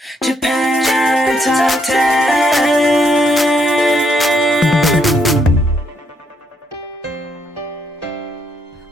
Japan Top 10.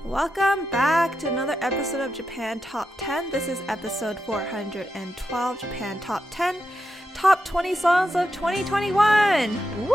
Welcome back to another episode of Japan Top 10. This is episode 412, Japan Top 10, top 20 songs of 2021. Woo!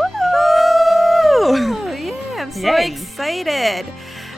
Yeah, I'm so Yay. excited.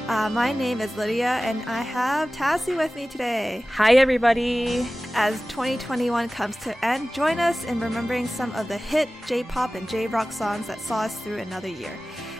Uh, my name is Lydia, and I have Tassie with me today. Hi, everybody. As 2021 comes to end, join us in remembering some of the hit J-pop and J-rock songs that saw us through another year,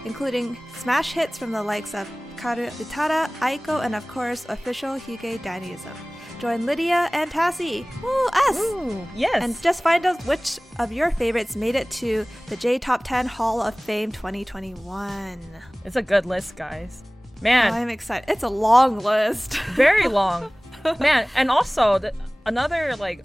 including smash hits from the likes of Karu Utada, Aiko, and of course, official Hige Dandism. Join Lydia and Tassie, woo, us, Ooh, yes. and just find out which of your favorites made it to the J Top 10 Hall of Fame 2021. it's a good list, guys. Man, I'm excited. It's a long list. very long. Man, and also th- another like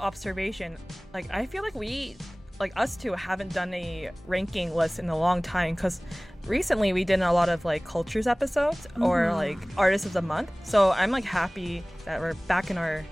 observation, like I feel like we like us two haven't done a ranking list in a long time cuz recently we did a lot of like cultures episodes or mm-hmm. like artists of the month. So I'm like happy that we're back in our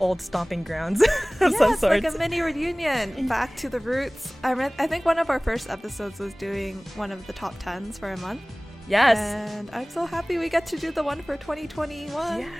old stomping grounds of yeah, some it's like a mini reunion, back to the roots. I read, I think one of our first episodes was doing one of the top tens for a month, yes. and I'm so happy we get to do the one for 2021. Yes.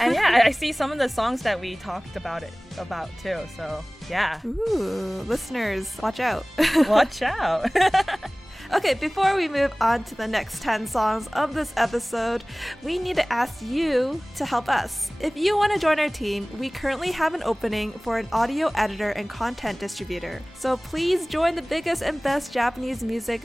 And yeah, I- see some of the songs that we talked about it about too. So yeah, Ooh, listeners, watch out. watch out. Okay, before we move on to the next 10 songs of this episode, we need to ask you to help us. If you want to join our team, we currently have an opening for an audio editor and content distributor. So please join the biggest and best Japanese music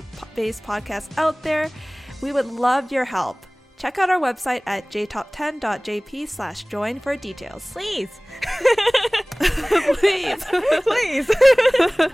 based podcast out there. We would love your help. Check out our website at jtop10.jp slash join for details. Please, Please. please.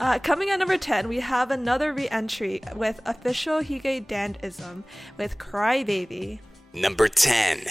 Uh, coming at number 10, we have another re entry with official Hige Dandism with Crybaby. Number 10.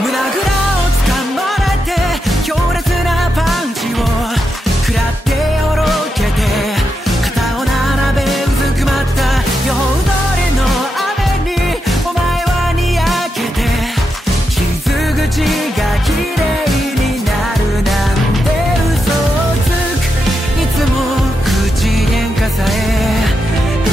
胸ぐらを掴まれて強烈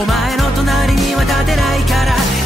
お前の隣には立てないから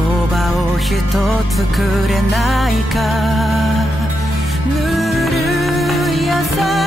葉を一つくれないか。ぬるい優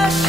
しい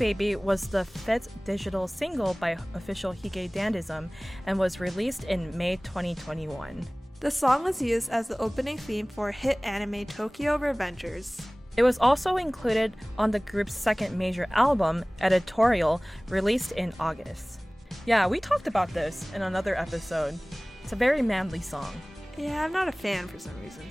Crybaby was the fifth digital single by official Hige Dandism and was released in May 2021. The song was used as the opening theme for hit anime Tokyo Revengers. It was also included on the group's second major album, Editorial, released in August. Yeah, we talked about this in another episode. It's a very manly song. Yeah, I'm not a fan for some reason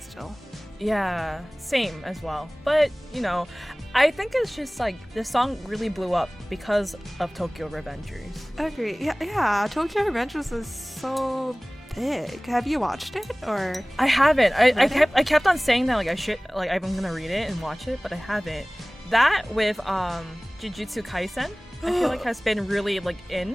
still. Yeah, same as well. But, you know, I think it's just like this song really blew up because of Tokyo Revengers. Agree. Yeah, yeah. Tokyo Revengers is so big. Have you watched it or? I haven't. I, I kept I kept on saying that like I should like I'm gonna read it and watch it, but I haven't. That with um Jujutsu Kaisen, I feel like has been really like in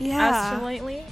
Yeah. as to lately.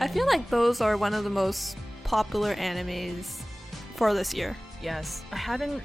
I feel like those are one of the most popular animes for this year. Yes, I haven't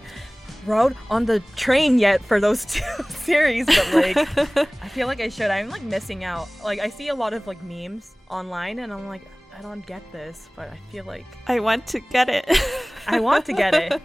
rode on the train yet for those two series, but like I feel like I should. I'm like missing out. Like I see a lot of like memes online, and I'm like I don't get this, but I feel like I want to get it. I want to get it.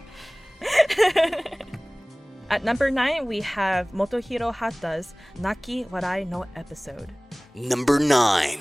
At number nine, we have Motohiro Hata's Naki Warai no episode. Number 9.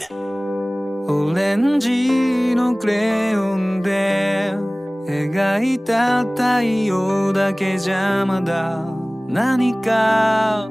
描いた太陽だけじゃまだ何か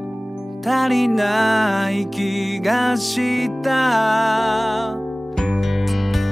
足りない気がした。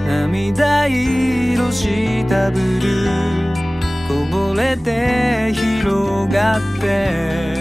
涙色したブルーこぼれて広がって。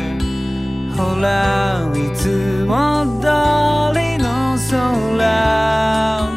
ほらいつも通りの空。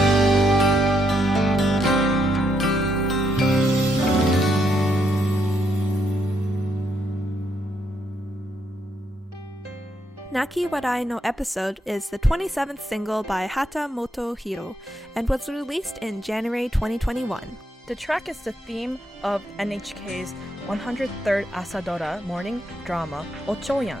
Warai no Episode is the 27th single by Hata Motohiro and was released in January 2021. The track is the theme of NHK's 103rd Asadora morning drama Ochoyan.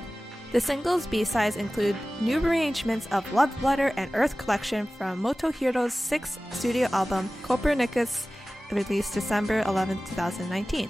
The single's B-sides include new arrangements of Love Letter and Earth Collection from Motohiro's sixth studio album Copernicus, released December 11, 2019.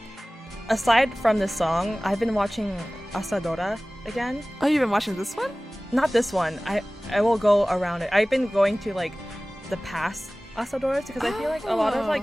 Aside from this song, I've been watching Asadora again. Oh, you've been watching this one? Not this one. I I will go around it. I've been going to like the past Asadoras because I feel like a lot of like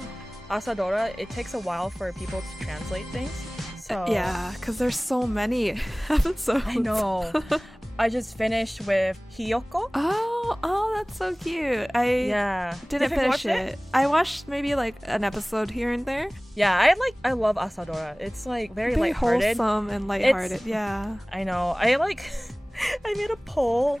Oh. Asadora, it takes a while for people to translate things. So uh, Yeah, because there's so many episodes. I know. I just finished with Hiyokko. Oh, oh, that's so cute. I Yeah. didn't you finish watched it. I watched maybe like an episode here and there. Yeah, I like I love Asadora. It's like very, Very lighthearted. wholesome and lighthearted. Yeah. I know. I like I made a poll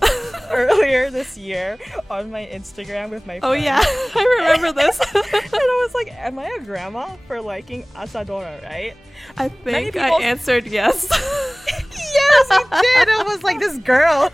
earlier this year on my Instagram with my Oh yeah, I remember this. and I was like, am I a grandma for liking Asadora, right? I think I answered yes. yes, I did. It was like this girl.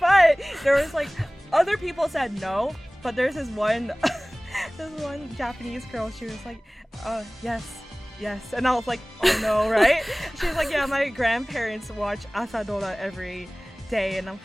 But there was like other people said no, but there's this one this one Japanese girl, she was like, uh yes. Yes, and I was like, oh no, right? She was like, yeah, my grandparents watch Asadora every day, and I'm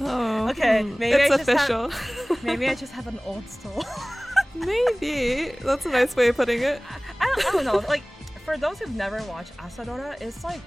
like, oh, Okay, hmm, maybe I it's have- official. like, maybe I just have an old soul. maybe that's a nice way of putting it. I don't, I don't know. Like for those who've never watched Asadora, it's like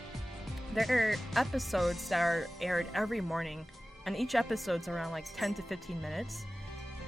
there are episodes that are aired every morning, and each episode's around like 10 to 15 minutes,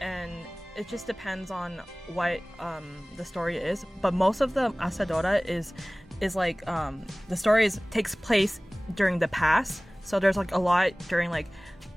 and it just depends on what um, the story is. But most of the Asadora is is like um, the story is takes place during the past. So there's like a lot during like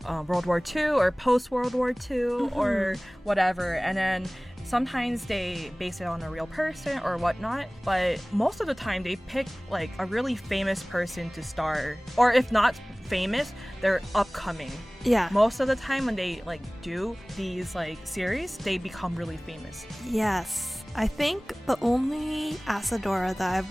uh, World War II or post World War II or whatever, and then sometimes they base it on a real person or whatnot. But most of the time they pick like a really famous person to star, or if not famous, they're upcoming. Yeah. Most of the time when they like do these like series, they become really famous. Yes. I think the only Asadora that I've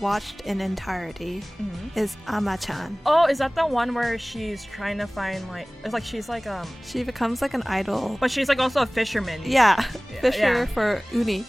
watched in entirety Mm-hmm. is Ama-chan. Oh, is that the one where she's trying to find like it's like she's like um She becomes like an idol. but she's like also a fisherman. Yeah, Yeah, Fisher yeah. for Uni.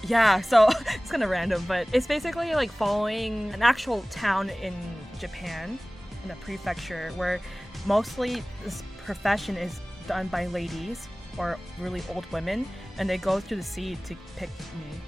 Yeah, so it's kind of random, but it's basically like following an actual town in Japan, in a prefecture, where mostly this profession is done by ladies or really old women, and they go to the sea to pick me,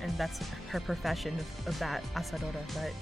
and that's her profession of, of that asadora. But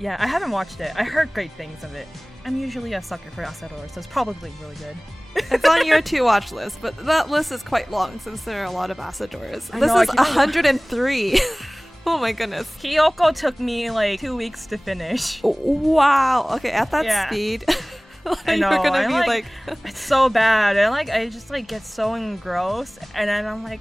yeah, I haven't watched it. I heard great things of it. I'm usually a sucker for asadora, so it's probably really good. It's on your to watch list, but that list is quite long since there are a lot of Asadoras. I This know, is 103. oh my goodness. Kyoko took me like two weeks to finish. Wow. Okay, at that Yeah. speed, I know. you're gonna I'm be like, like, it's so bad, and like I just like get so engrossed, and then I'm like,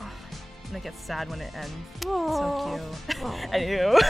oh, and I get sad when it ends. Aw. So cute. Anywho.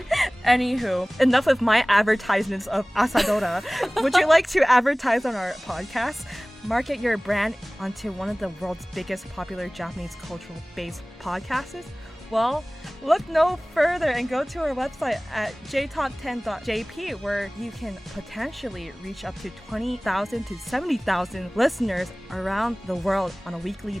Anywho, enough of my advertisements of Asadora. Would you like to advertise on our podcast? Market your brand onto one of the world's biggest popular Japanese cultural based podcasts? Well, look no further and go to our website at jtop10.jp where you can potentially reach up to 20,000 to 70,000 listeners around the world on a weekly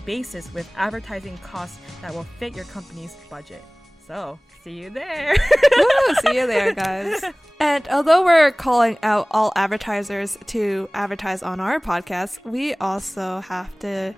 basis with advertising costs that will fit your company's budget. So, see you there. Woo, see you there, guys. And although we're calling out all advertisers to advertise on our podcast, we also have to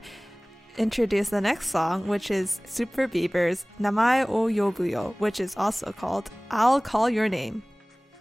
introduce the next song, which is Super Beaver's Namae o Yobuyo, which is also called I'll Call Your Name.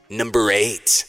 Number 8.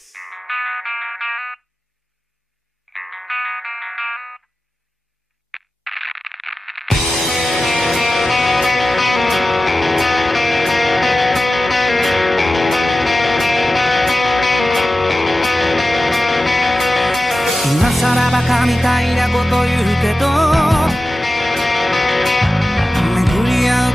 みたいなこと言うけど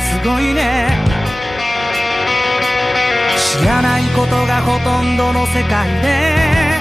すごいね。知らないことがほとんどの世界で。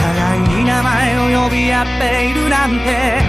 互いに名前を呼び合っているなんて。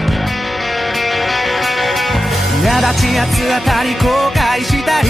苛立ちやつ当たり後悔したり。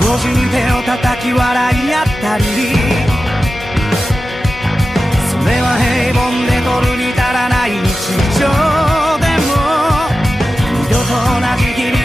同時に手を叩き笑い合ったり。それは平凡で取るに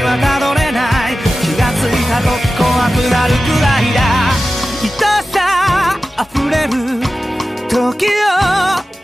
はたどれない。気がついたと怖くなるくらいだ。痛さ溢れる時を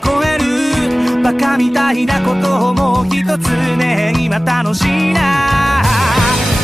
超えるバカみたいなことをもう一つね今楽しいな。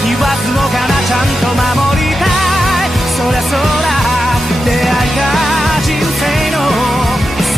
言わずもがなちゃんと守りたい。そりゃそうだ出会いが人生の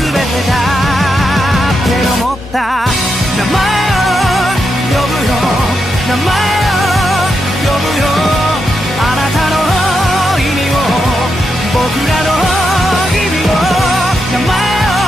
全てだ。って思った。名前を呼ぶよ。名前僕らの意味を名前を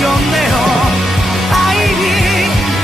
呼んでよ。会いに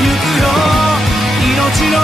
行くよ。命の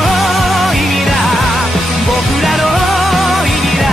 意味だ僕らの意味だ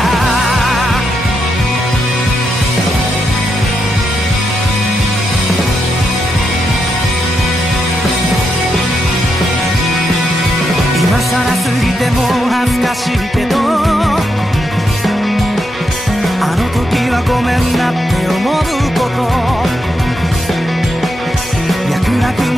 今さら過ぎても恥ずかしい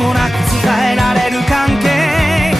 もなく伝えられる。関係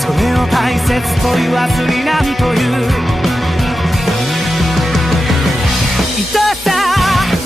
それを大切と言わずになんという愛しさ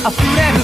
溢れる。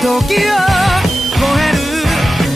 時を超える。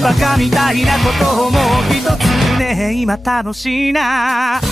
バカみたいなことをもう一つね今楽しいな助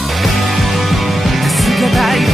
けたい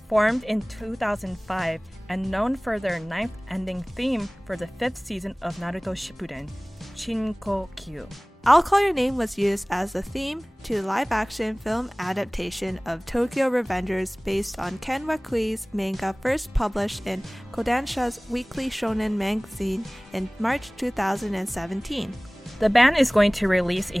formed in 2005 and known for their ninth ending theme for the fifth season of Naruto Shippuden, Shinkokyu. I'll Call Your Name was used as the theme to the live action film adaptation of Tokyo Revengers based on Ken Wakui's manga first published in Kodansha's weekly shonen magazine in March 2017. The band is going to release a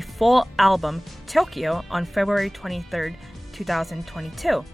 full album, Tokyo, on February 23, 2022.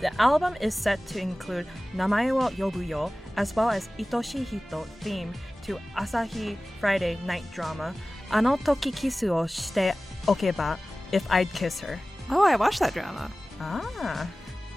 The album is set to include Namae wo Yobuyo as well as Itoshi Hito theme to Asahi Friday night drama Ano Toki Kisu o Shite Okeba If I'd Kiss Her. Oh, I watched that drama. Ah.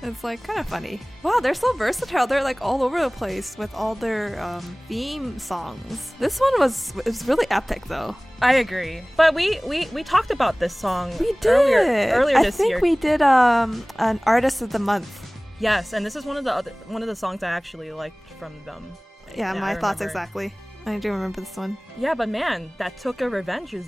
It's like kind of funny. Wow, they're so versatile. They're like all over the place with all their um, theme songs. This one was it was really epic though. I agree. But we we, we talked about this song We did. earlier earlier I this think year. we did um an artist of the month. Yes, and this is one of the other one of the songs I actually liked from them. Yeah, Yeah, my thoughts exactly. I do remember this one. Yeah, but man, that Tokyo Revengers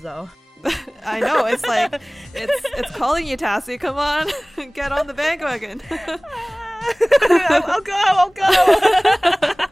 though. I know it's like it's it's calling you, Tassie. Come on, get on the bandwagon. I'll, I'll go, I'll go.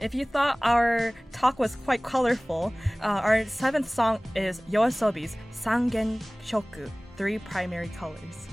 if you thought our talk was quite colorful, uh, our seventh song is Yoasobi's Sangen Shoku, three primary colors.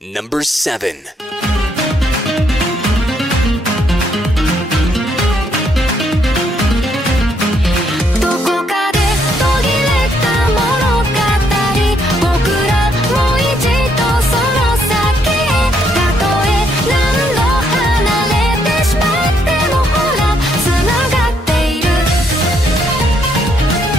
Number 7.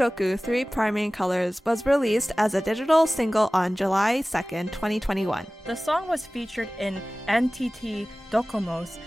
Shoku 3 Primary Colors was released as a digital single on July 2nd, 2021. The song was featured in NTT Docomo's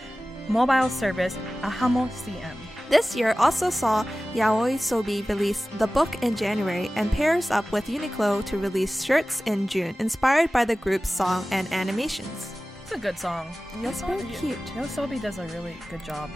mobile service Ahamo CM. This year also saw Yoasobi release the book in January and pairs up with Uniqlo to release shirts in June, inspired by the group's song and animations. It's a good song. Yo- very cute. Yoasobi does a really good job.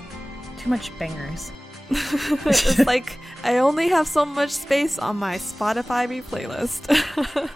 Too much bangers. it's like I only have so much space on my Spotify playlist.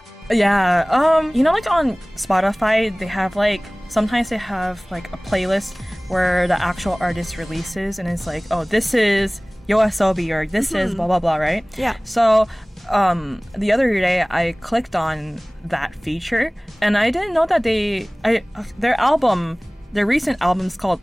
Yeah, um, you know, like on Spotify, they have like sometimes they have like a playlist where the actual artist releases, and it's like, oh, this is Yoasobi or this is blah blah blah, right? Yeah. So, um, the other day I clicked on that feature, and I didn't know that they, I their album, their recent album's called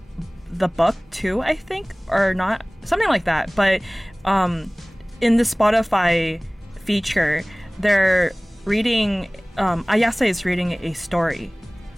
The Book 2, I think, or not something like that. But um, in the Spotify feature, they're reading. Um, Ayase is reading a story,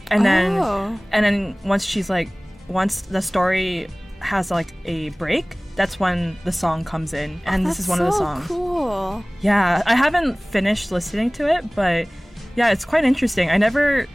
and then Oh. and then once she's like, once the story has like a break, that's when the song comes in, and this is one of the songs. Cool. Yeah, I haven't finished listening to it, but yeah, it's quite interesting. I never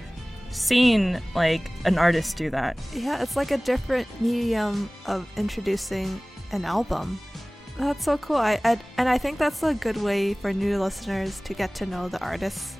seen like an artist do that. Yeah, it's like a different medium of introducing an album. That's so cool. I, I and I think that's a good way for new listeners to get to know the artists.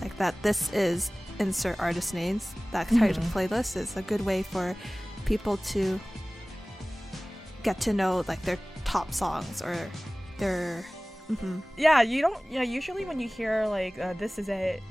Like that this is insert artist names. That type of playlist is a good way for people to get to know like their top songs or their mhm. Yeah, you don't. Yeah, usually when you hear like uh, this is it,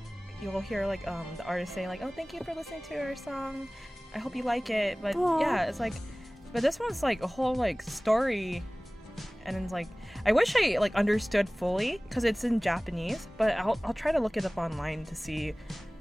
you'll hear like um the artist say like, "Oh, thank you for listening to our song. I hope you like it." But Aw. yeah, it's like, but this one's like a whole like story, and it's like I wish I like understood fully because it's in Japanese, but I'll I'll try to look it up online to see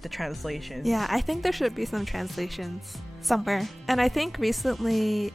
the translation. Yeah, I think there should be some translations somewhere. And I think recently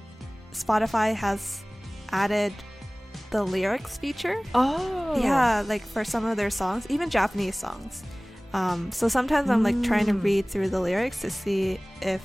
Spotify has added the lyrics feature. Oh. Yeah, like for some of their songs, even Japanese songs. Um, so sometimes I'm like trying to Mm. read through the lyrics to see if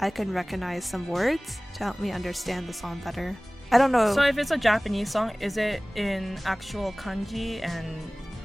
I can recognize some words to help me understand the song better. I don't know. So if it's a Japanese song, is it in actual kanji and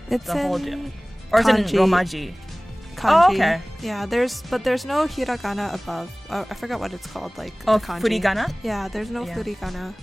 it's the whole in deal? or is it in kanji. romaji? kanji. Oh, okay. Yeah, there's but there's no hiragana above. Oh, I forgot what it's called. Like Oh, kanji. furigana. Yeah, there's no Yeah. furigana.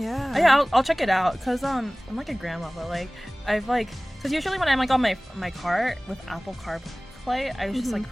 Yeah. Yeah, I'll, I'll check it out because um I'm like a grandma, but like I've like because usually when I'm like on my my car with Apple CarPlay, I just like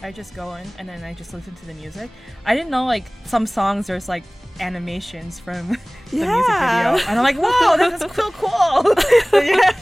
I just go in and then I just listen to the music. I didn't know like some songs there's like animations from the music video, and I'm like, whoa, this is cool, cool. yeah.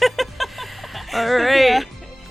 All right.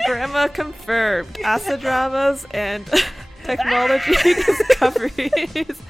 Grandma confirmed. Acid dramas and technology discoveries.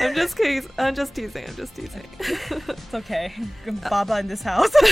I'm just kidding. I'm just teasing. I'm just teasing. It's okay. Baba in this house.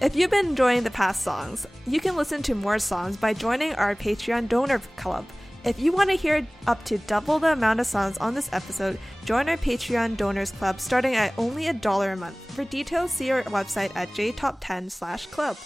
If you've been enjoying the past songs, you can listen to more songs by joining our Patreon donor club. If you want to hear up to double the amount of songs on this episode, join our Patreon donors club starting at only a dollar a month. For details, see our website at jtop10/club.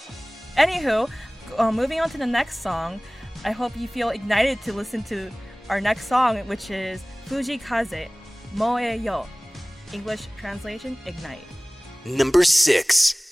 Anywho, uh, moving on to the next song, I hope you feel ignited to listen to our next song, which is Fujii Kaze, Moeyo. English translation, Ignite. Number six.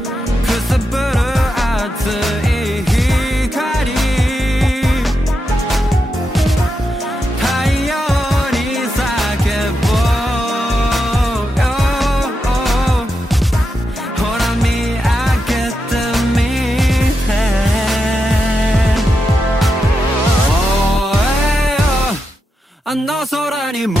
空にも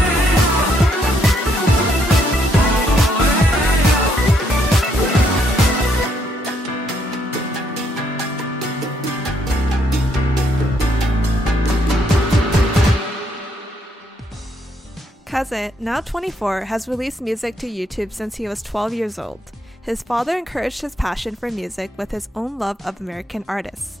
Kaze, now 24, has released music to YouTube since he was 12 years old. His father encouraged his passion for music with his own love of American artists.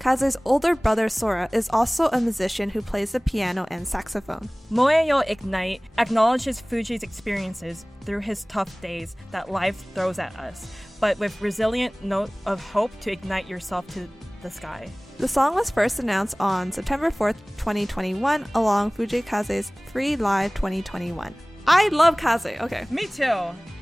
Kaze's older brother Sora is also a musician who plays the piano and saxophone. Moeyo Ignite acknowledges Fujii's experiences through his tough days that life throws at us, but with resilient note of hope to ignite yourself to the sky. The song was first announced on September 4th, 2021, along Fujii Kaze's Free Live 2021. I love Kaze. Okay. Me too.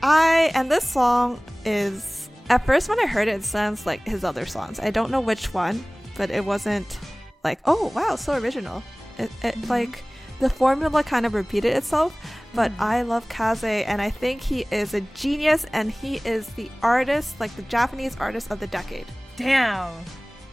I and this song is at first when I heard it, it sounds like his other songs. I don't know which one, but it wasn't like oh wow so original. It, it mm-hmm. like the formula kind of repeated itself. But mm-hmm. I love Kaze and I think he is a genius and he is the artist like the Japanese artist of the decade. Damn.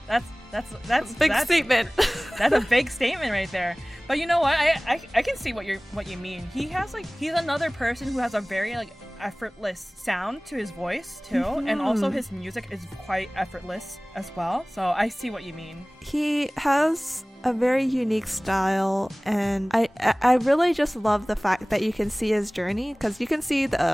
That's that's that's Big that's, statement. That's a big statement right there. But you know what? I, I I can see what you're what you mean. He has like he's another person who has a very like effortless sound to his voice too, and also his music is quite effortless as well. So I see what you mean. he has a very unique style and I, I I really just love the fact that you can see his journey because you can see the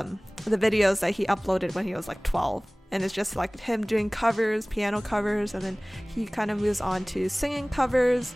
um, the videos that he uploaded when he was like 12 and it's just like him doing covers piano covers and then he kind of moves on to singing covers.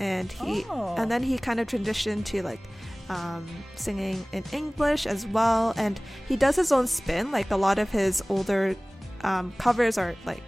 And he Oh. and then he kind of transitioned to like um, singing in English as well. And he does his own spin. Like a lot of his older um, covers are like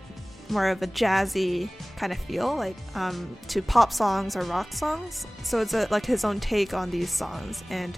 more of a jazzy kind of feel like um, to pop songs or rock songs. So it's a, like his own take on these songs. And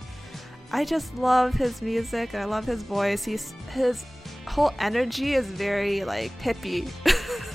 i just love his music and i love his voice. He's his whole energy is very like hippie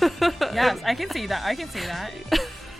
Yes, I can see that. I can see that.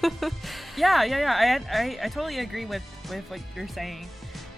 yeah, yeah, yeah. I, I I totally agree with with what you're saying.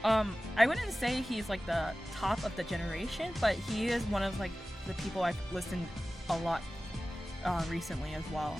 Um, I wouldn't say he's like the top of the generation, but he is one of like the people I've listened a lot uh, recently as well.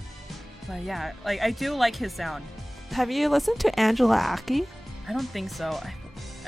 But yeah, like I do like his sound. have you listened to angela aki I don't think so. I,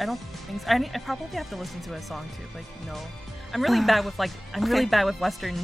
I don't think so. I, I probably have to listen to a song too. Like no, I'm really Ah, bad with like I'm really bad with Western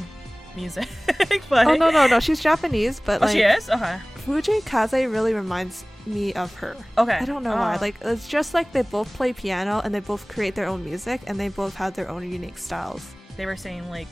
music. but oh no no no she's japanese but Oh, like she is. Okay. fujii kaze really reminds me of her Okay. I don't know why. Ah. Like it's just like they both play piano and they both create their own music and they both have their own unique styles. they were saying like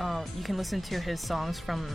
uh, you can listen to his songs from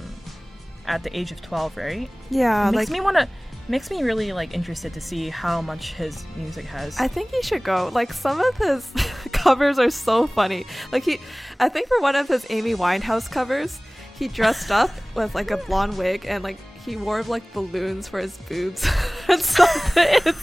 at the age of 12 right Yeah, makes like me want to makes me really like interested to see how much his music has I think he should go. Like some of his covers are so funny. Like he, I think for one of his Amy Winehouse covers, he dressed up with like a blonde wig and like he wore like balloons for his boobs and something.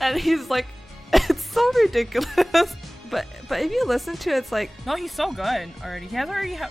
And he's like, it's so ridiculous. But but if you listen to it, it's like no he's so good already he has already ha-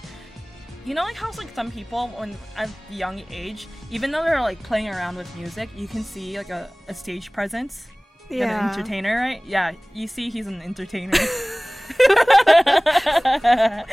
you know like how like some people when at a young age even though they're like playing around with music you can see like a, a stage presence and an yeah. entertainer right yeah you see he's an entertainer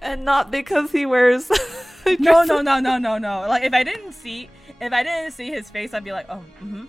and not because he wears. no no no no no no like if i didn't see if i didn't see his face i'd be like oh mm-hmm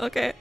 Okay.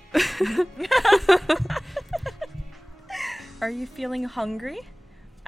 Are you feeling hungry?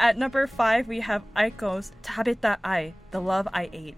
At number five, we have Aiko's Tabeta Ai, the love I ate.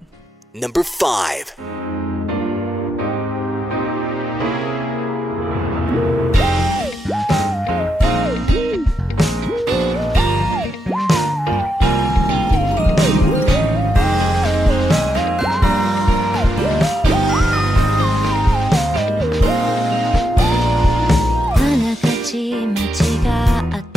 Number 5.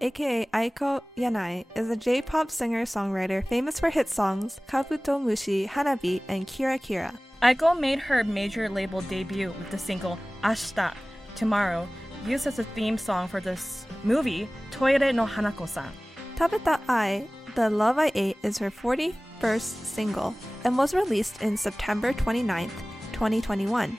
Aka Aiko Yanai, is a J-pop singer-songwriter famous for hit songs Kabuto Mushi, Hanabi, and Kira Kira. Aiko made her major label debut with the single Ashita, Tomorrow, used as a theme song for this movie, Toire no Hanako-san. Tabeta Ai, The Love I Ate is her 41st single and was released in September 29th, 2021,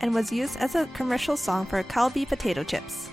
and was used as a commercial song for Calbee potato chips.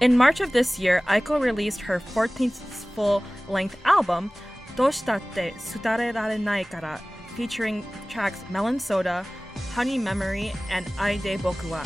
In March of this year, Aiko released her 14th full-length album, Doshitatte Tsutaerarenai Kara, featuring tracks Melon Soda, Honey Memory, and Aide Boku wa.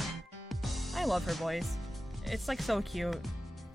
I love her voice. It's like so cute.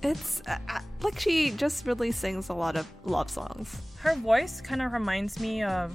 It's uh, uh, like she just really sings a lot of love songs. Her voice kind of reminds me of.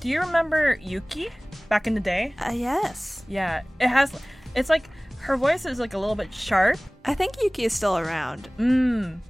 Do you remember Yuki back in the day? Uh, yes. Yeah, it has. It's like her voice is like a little bit sharp. I think Yuki is still around. Mm.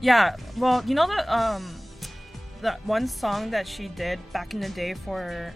Yeah. Well, you know that um that one song that she did back in the day for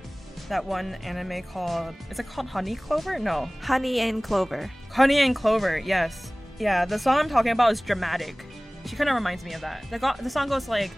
that one anime called is it called Honey Clover? No. Honey and Clover. Honey and Clover. Yes. Yeah, the song I'm talking about is dramatic. She kind of reminds me of that. The, go- the song goes like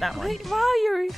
that one. Wait, wow, you're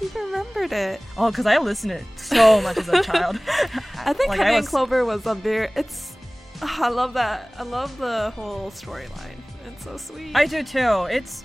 you remembered it. Oh, because I listened to it so much as a child. I think Like, Honey I and Clover was a very. It's. ah, I love that. I love the whole storyline. It's so sweet. I do too. It's,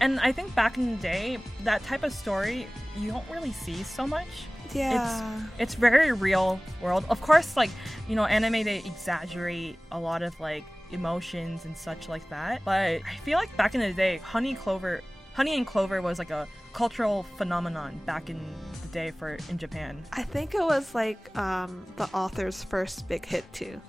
and I think back in the day, that type of story you don't really see so much. yeah. It's very real world. Of course, like you know, anime they exaggerate a lot of like emotions and such like that. But I feel like back in the day, Honey Clover, Honey and Clover was like a cultural phenomenon back in the day for in Japan. I think it was like um, the author's first big hit too.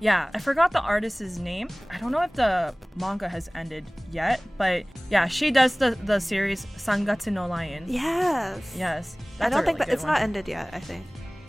Yeah, I forgot the artist's name. I don't know if the manga has ended yet, but yeah, she does the the series Sangatsu no Lion. Yes. Yes, I don't a think that it's good not ended yet. I think.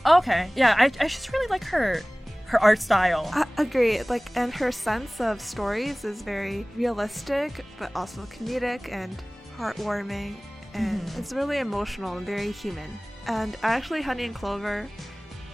Okay, yeah, I, I just really like her her art style. I agree. Like, and her sense of stories is very realistic, but also comedic and heartwarming, and it's really emotional and very human. And actually, Honey and Clover,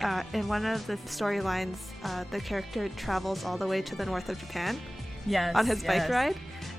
uh, in one of the storylines, uh, the character travels all the way to the north of Japan yes, on his bike ride,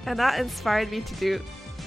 and that inspired me to do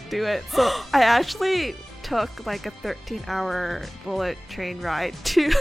do it. So I actually took like a 13 hour bullet train ride to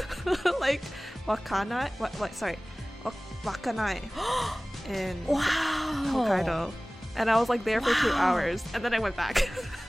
like Wakana. What? What? Sorry, Wak- Wakkanai in Wow. Hokkaido, and I was like there for two hours, and then I went back.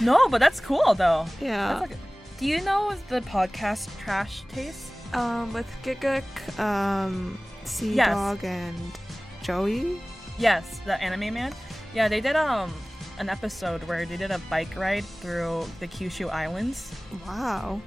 No, but that's cool though. yeah. That's like, do you know the podcast Trash Taste? Um, with Gigguk, um, Sea Yes. Dog, and Joey. Yes, the anime man. Yeah, they did um an episode where they did a bike ride through the Kyushu Islands. Wow.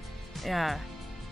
Yeah,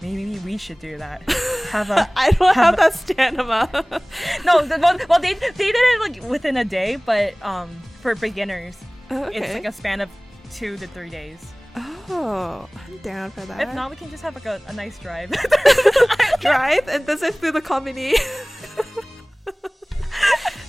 maybe we should do that. Have a I don't have have that stamina. no. The, well, well, they they did it like within a day, but um for beginners, okay. it's like a span of two to three days. Oh, I'm down for that. If not, we can just have like a, a nice drive. drive and this is through the company.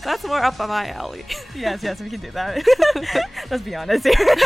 That's more up on my alley. yes, yes, we can do that. Let's be honest here.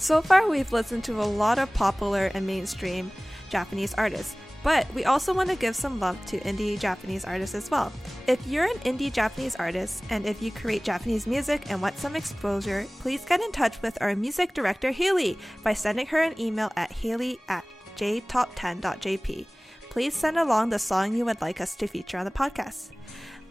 So far, we've listened to a lot of popular and mainstream Japanese artists, but we also want to give some love to indie Japanese artists as well. If you're an indie Japanese artist and if you create Japanese music and want some exposure, please get in touch with our music director Haley by sending her an email at haley at jtop10.jp. Please send along the song you would like us to feature on the podcast.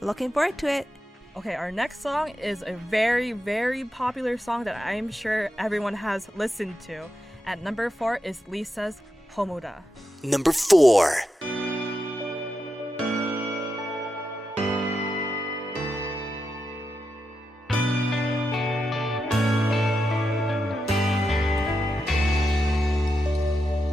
Looking forward to it. Okay, our next song is a very, very popular song that I'm sure everyone has listened to. At number four is Lisa's Homura. Number 4.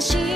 さ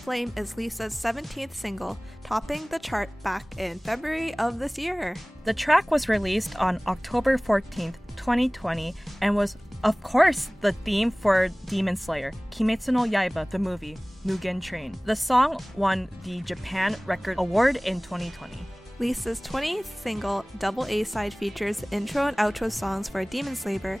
Flame, is Lisa's 17th single, topping the chart back in February of this year. The track was released on October 14th, 2020, and was, of course, the theme for Demon Slayer, Kimetsu no Yaiba, the movie, Mugen Train. The song won the Japan Record Award in 2020. Lisa's 20th single, Double A side, features intro and outro songs for Demon Slayer,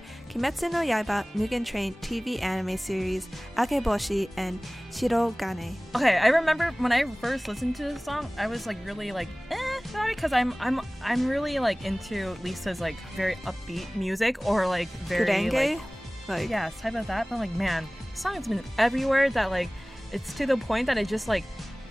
Kimetsu no Yaiba, Mugen Train TV anime series, Akeboshi, and Shirogane. Okay, I remember when I first listened to the song, I was like really like, eh, not because I'm I'm I'm really like into Lisa's like very upbeat music or like very like Like, yeah, type of that. But like, man, the song has been everywhere that like it's to the point that I just like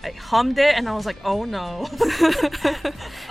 I hummed it and I was like, oh no,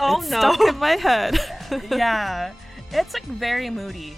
oh it's no, stuck in my head. yeah, it's like very moody.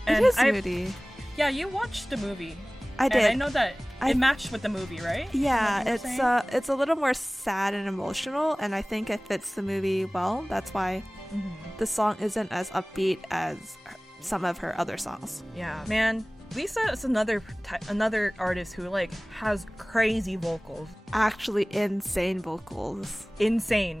it And is I- moody. Yeah, you watched the movie. I And did. I know that I- it matched with the movie, right? Yeah, Is that what you're it's saying? uh, it's a little more sad and emotional, and I think it fits the movie well. That's why Mm-hmm. the song isn't as upbeat as some of her other songs. Yeah, man. Lisa is another ty- another artist who like has crazy vocals, Actually, insane vocals. insane.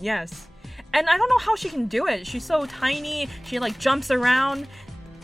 Yes, and I don't know how she can do it. She's so tiny. She like jumps around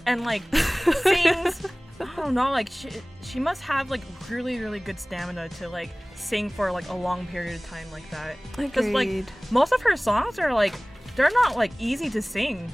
and like sings. I don't know. Like she she must have like really really good stamina to like sing for like a long period of time like that. Because like most of her songs are like they're not like easy to sing.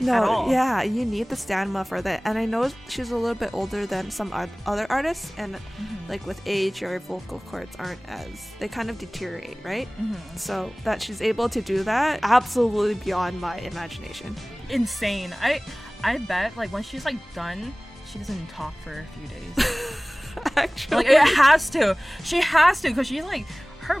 No, yeah, you need the stamina for that. And I know she's a little bit older than some other artists, and Mm-hmm. like with age, your vocal cords aren't as they kind of deteriorate, right? Mm-hmm. So that she's able to do that, absolutely beyond my imagination. Insane. I I bet like when she's like done, she doesn't talk for a few days. Actually, like it has to she has to because she's like her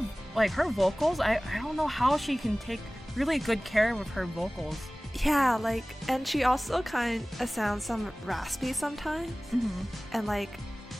like her vocals I, I don't know how she can take really good care of her vocals Yeah, like, and she also kind of sounds some raspy sometimes, mm-hmm. and like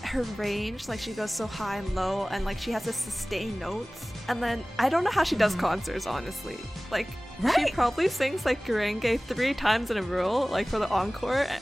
her range, like she goes so high and low, and like she has to sustain notes. And then I don't know how she does mm-hmm. concerts, honestly. Like, she probably sings like Gurenge three times in a row, like for the encore.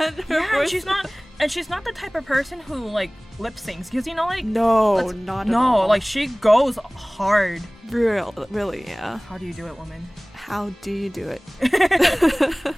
And her yeah and she's not and she's not the type of person who like lip syncs because you know like No, not at no all. like she goes hard real, really, yeah. how do you do it woman How do you do it?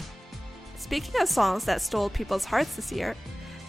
Speaking of songs that stole people's hearts this year,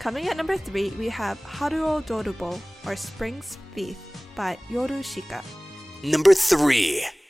coming at number three, we have Haru Dorobou, or Spring's Thief, by Yorushika. Number 3.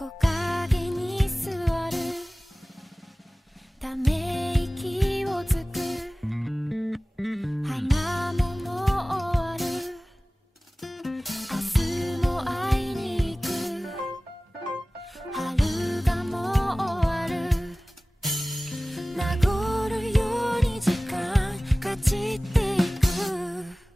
木陰に座る。ため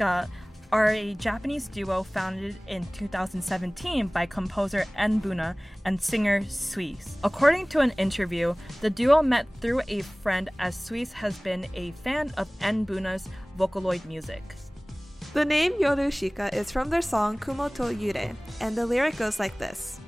Are a Japanese duo founded in 2017 by composer n-buna and singer suis. According to an interview, the duo met through a friend as suis has been a fan of n-buna's Vocaloid music. The name Yorushika is from their song Kumo to Yurei, and the lyric goes like this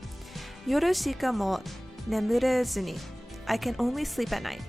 Yorushika mo nemurezuni ni. I can only sleep at night.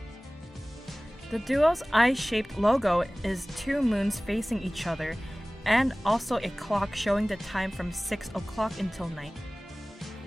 The duo's eye shaped logo is two moons facing each other and also a clock showing the time from 6 o'clock until 9.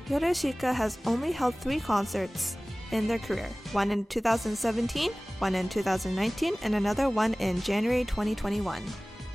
Yorushika has only held three concerts in their career one in 2017, one in 2019, and another one in January 2021.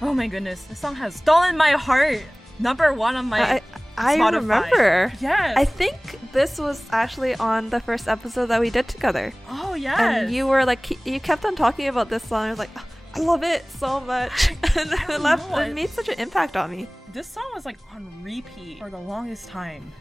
Oh my goodness, this song has stolen my heart. Number one on my I, I Spotify. remember. Yes. I think this was actually on the first episode that we did together. Oh yeah. And you were like, you kept on talking about this song. I was like, "Oh, I love it so much. and it, left, know, it it- made such an impact on me. this song was like on repeat for the longest time.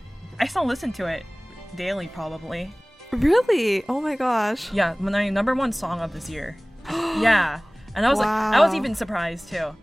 I still listen to it daily, probably. Really? Oh my gosh. Yeah, my number one song of this year. yeah, and I was like, I was even surprised too.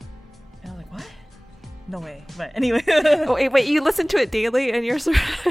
No way. But anyway, Oh, wait, wait, you listen to it daily and you're surprised.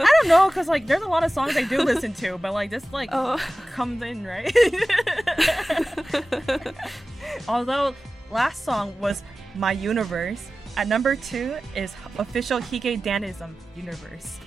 I don't know, cause like there's a lot of songs I do listen to, but like this like Oh. comes in right. Although last song was My Universe, at number two is official Hige Dandism Universe.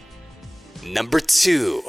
Number 2.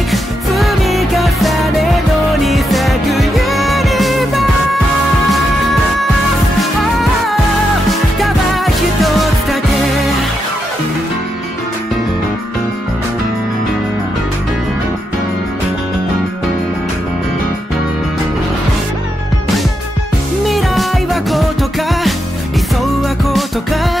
とか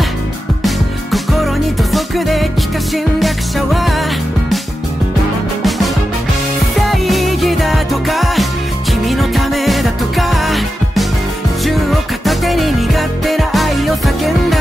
心に土足で来た侵略者は大義だとか君のためだとか銃を片手に身勝手な愛を叫んだ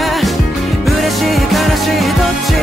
嬉しい悲しいどっち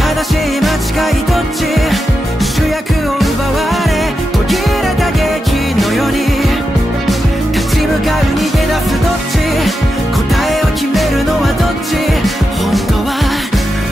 正しい間違いどっち。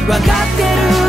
分かってる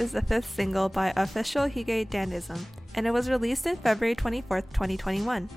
is the fifth single by official Hige Dandism, and it was released in February 24th, 2021.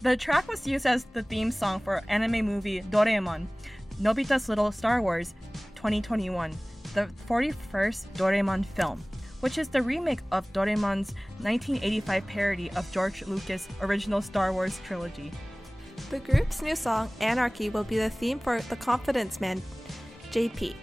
The track was used as the theme song for anime movie Doraemon, Nobita's Little Star Wars 2021, the 41st Doraemon film, which is the remake of Doraemon's 1985 parody of George Lucas' original Star Wars trilogy. The group's new song, Anarchy, will be the theme for The Confidence Man JP,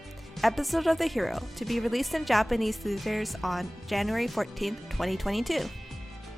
episode of The Hero, to be released in Japanese theaters on January 14th, 2022.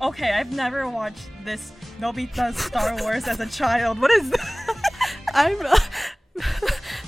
Okay, I've never watched this Nobita's Star Wars as a child. What is that? I'm.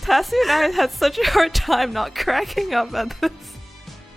Tassie and I had such a hard time not cracking up at this.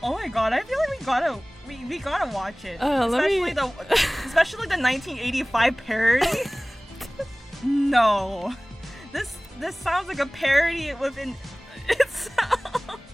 Oh my god, I feel like we gotta we, we gotta watch it. Uh, especially me- the especially the 1985 parody. no. This this sounds like a parody within itself.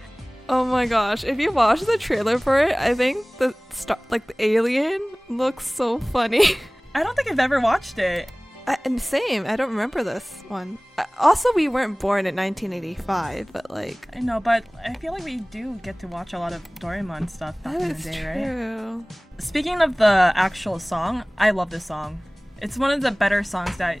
Oh my gosh! If you watch the trailer for it, I think the star, like the alien, looks so funny. I don't think I've ever watched it. I, and same, I don't remember this one. Uh, Also, we weren't born in 1985, but like I know, but I feel like we do get to watch a lot of Doraemon stuff back in the day, right? Speaking of the actual song, I love this song. It's one of the better songs that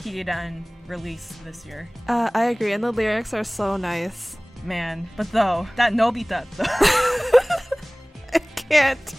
Higedan released this year. Uh, I agree, and the lyrics are so nice. Man, but though that Nobita, though, I can't.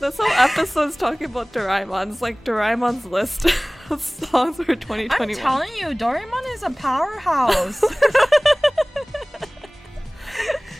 This whole episode's talking about Doraemon's like Doraemon's list of songs for 2021. I'm telling you, Doraemon is a powerhouse.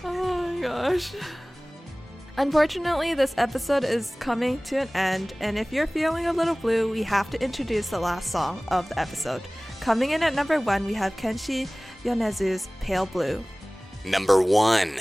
Oh my gosh. Unfortunately, this episode is coming to an end, and if you're feeling a little blue, we have to introduce the last song of the episode. Coming in at number one, we have Kenshi Yonezu's Pale Blue. Number one.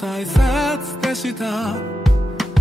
大切でした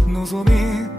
望み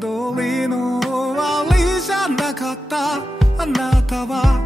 通りの終わりじゃなかった。あなたは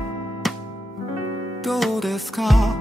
どうですか？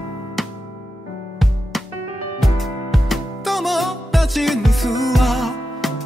友達にすら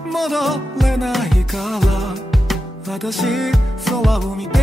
戻れないから。私空を見て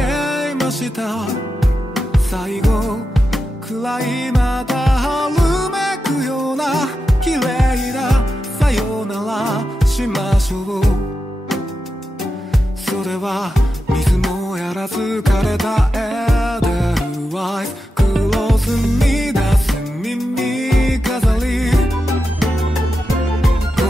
いました。最後くらいまた春めくような。さよならしましょう。それは水もやらず枯れた絵。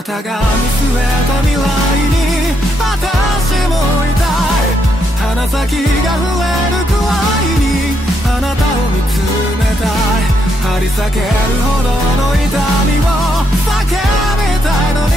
なたが見据えた未来に私もいたい鼻先が触れるくらいにあなたを見つめたい張り裂けるほどの痛みを叫びた。いのに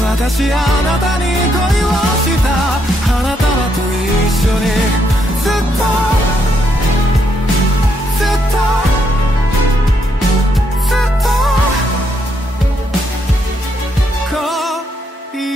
私あなたに恋をした花束と一緒に。ずっと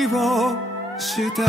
をして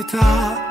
いた。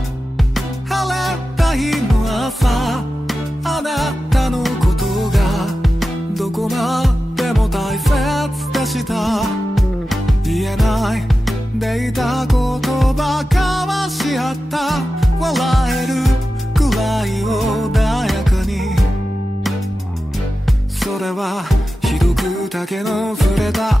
はひどくだけの触れた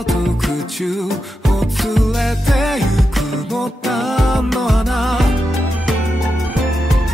音口を連れてゆくボタンの穴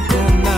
こんな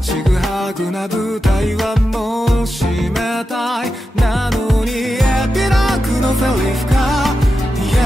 ちぐはぐな舞台はもう閉めたい。なのにエピラークのセリフが言え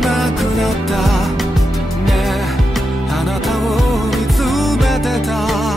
なくなった。ね。えあなたを見つめてた。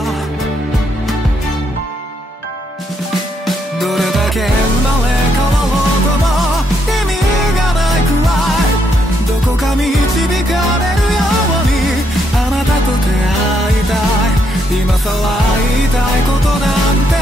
さら言いたいことなんて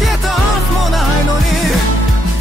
言えたもないのに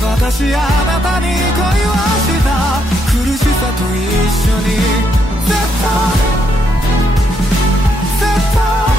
私あなたに恋をした苦しさと一緒に絶対絶対。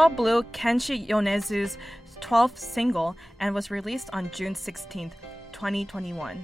Pale Blue Kenshi Yonezu's 12th single and was released on June 16th, 2021.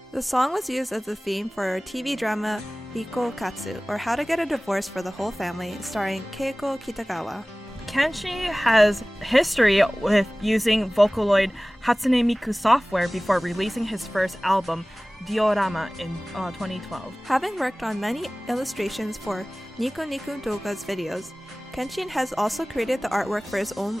The song was used as a theme for TV drama Riko Katsu, or How to Get a Divorce for the Whole Family, starring Keiko Kitagawa. Kenshi has history with using Vocaloid Hatsune Miku software before releasing his first album, Diorama, in uh, 2012. Having worked on many illustrations for Nico Nico Doga's videos, Kenshin has also created the artwork for his own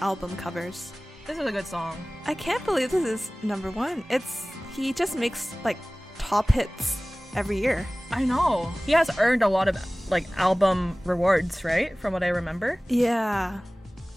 album covers. This is a good song. I can't believe this is number one. It's he just makes like top hits every year. I know. He has earned a lot of like album rewards, right? From what I remember. Yeah,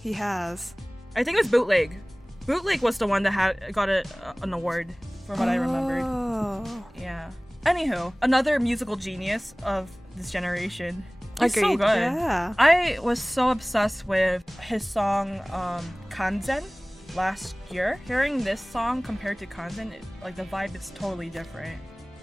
he has. I think it was Bootleg. Bootleg was the one that had got a, an award from what I remembered. Oh, Yeah. Anywho, another musical genius of this generation. He's so good. yeah. I was so obsessed with his song um, Kanden last year. Hearing this song compared to Kanden, it, like the vibe is totally different.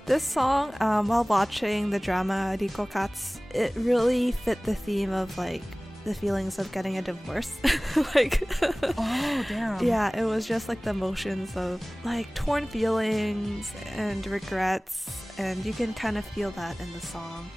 This song, um, while watching the drama Riko Katsu, it really fit the theme of like the feelings of getting a divorce. like, Oh damn. yeah, it was just like the emotions of like torn feelings and regrets, and you can kind of feel that in the song.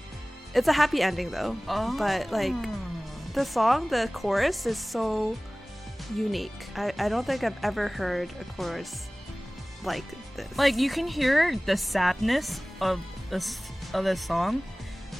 It's a happy ending though, Oh. but like the song, the chorus is so unique. I, I don't think I've ever heard a chorus like this. like you can hear the sadness of this of this song,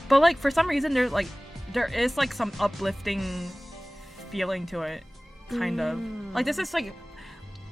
but like for some reason there's like there is like some uplifting feeling to it, kind of. Like this is like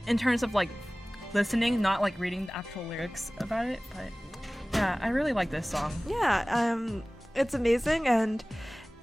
in terms of like listening, not like reading the actual lyrics about it, but yeah, I really like this song. Yeah, um, it's amazing, and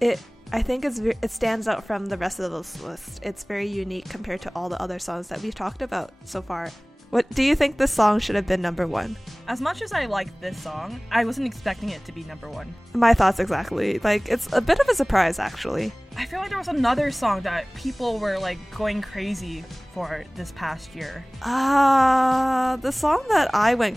it I think it's it stands out from the rest of this list. It's very unique compared to all the other songs that we've talked about so far. What do you think this song should have been number one? As much as I like this song, I wasn't expecting it to be number one. My thoughts exactly. Like it's a bit of a surprise, actually. I feel like there was another song that people were like going crazy for this past year. Uh the song that I went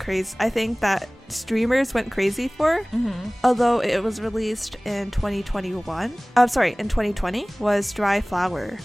crazy. I think that streamers went crazy for, Mm-hmm. although it was released in 2021. I'm sorry, in 2020 was Dry Flower.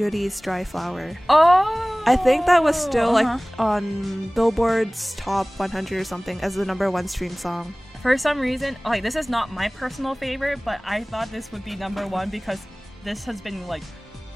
Yuri's Dry Flower. Oh, I think that was still uh-huh. like on Billboard's top 100 or something as the number one stream song. For some reason, like this is not my personal favorite, but I thought this would be number one because this has been like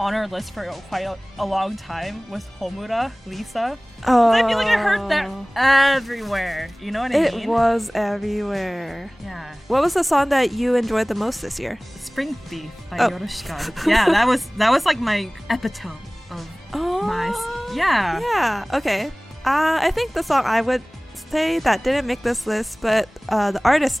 on our list for quite a, a long time with Homura Lisa. Oh, I feel like I heard that everywhere. You know what I It mean? was everywhere. Yeah. What was the song that you enjoyed the most this year? Spring Thief by Oh. Yorushika. yeah, that was that was like my epitome of Oh, my yeah. yeah. Okay. Uh, I think the song I would say that didn't make this list, but uh, the artist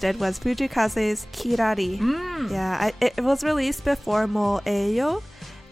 did was Fujii Kaze's Kirari. Mm. Yeah, I, it was released before Moeyo,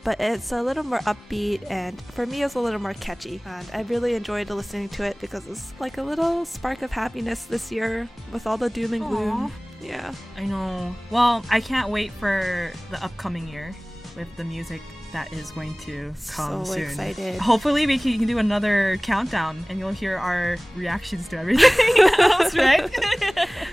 but it's a little more upbeat and for me it's a little more catchy. And I really enjoyed listening to it because it's like a little spark of happiness this year with all the doom and gloom. Yeah. I know. Well, I can't wait for the upcoming year with the music that is going to come So soon. excited. Hopefully, we can, can do another countdown, and you'll hear our reactions to everything else, right?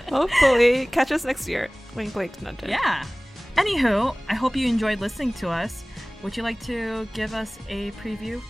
Hopefully, catch us next year. Wink, wink, nudge. yeah. Anywho, I hope you enjoyed listening to us. Would you like to give us a preview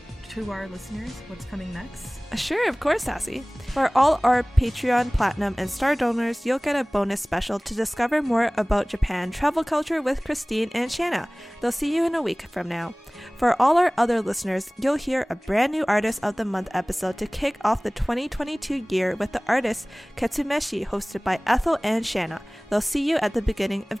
to our listeners? What's coming next? Uh, sure, of course, Sassy. For all our Patreon, Platinum, and Star donors, you'll get a bonus special to discover more about Japan travel culture with Christine and Shanna. They'll see you in a week from now. For all our other listeners, you'll hear a brand new Artist of the Month episode to kick off the 2022 year with the artist Ketsumeishi, hosted by Ethel and Shanna. They'll see you at the beginning of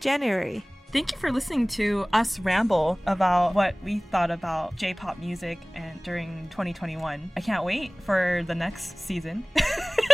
January. Thank you for listening to us ramble about what we thought about J-pop music and during 2021. I can't wait for the next season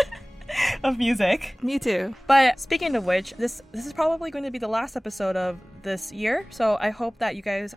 of music. Me too. But speaking of which, this this is probably going to be the last episode of this year. So I hope that you guys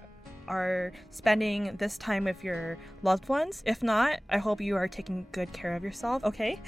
are spending this time with your loved ones. If not, I hope you are taking good care of yourself, okay?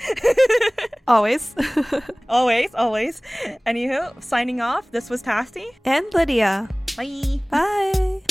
Always. always, always. Anywho, signing off. This was Tasty. and Lydia. Bye. Bye.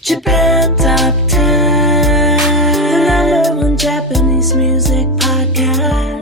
Japan Top 10, the number one Japanese music podcast.